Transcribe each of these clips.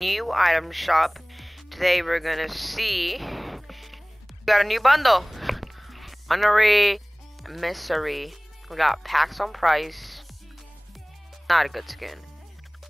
new item shop. Today we're gonna see. We got a new bundle. Honorary Emissary. We got packs on price. Not a good skin.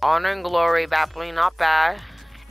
Honor and Glory Battling, not bad.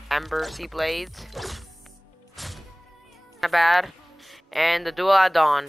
Ember Sea Blades. Not bad. And the Dual Add-on.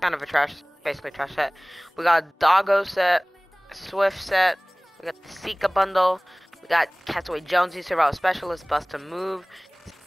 Kind of a trash, basically trash set. We got Doggo set, Swift set, we got the Sika bundle, we got Castaway Jonesy, Survival Specialist, Bust a Move,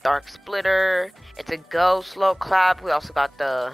Dark Splitter, it's a Go Slow Clap, we also got the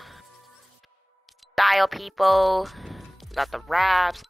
Dial People, we got the Raps,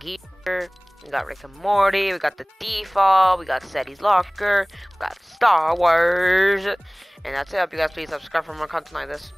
Gear, we got Rick and Morty, we got the Default, we got Seti's Locker, we got Star Wars, and that's it. I hope you guys please subscribe for more content like this.